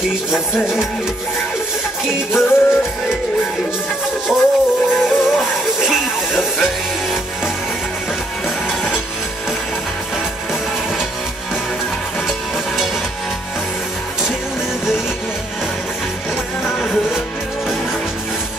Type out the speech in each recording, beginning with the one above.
Keep the faith, keep the faith, oh, keep the faith.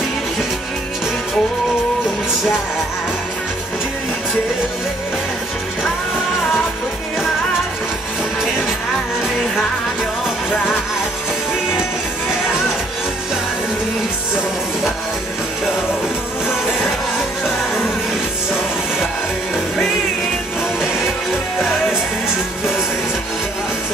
Me, you, do you tell me I'm looking out and hide behind your pride? Gracias.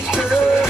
Faith, keep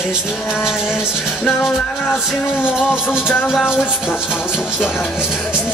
Society's lies. Now like I've seen them all. Sometimes I wish my heart was flies.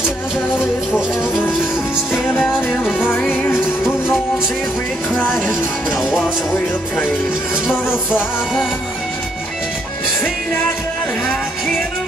Sometimes I wait forever. Stand out in the rain. Who knows if we're crying? But I wash away the pain. Mother, father. Say not that I can't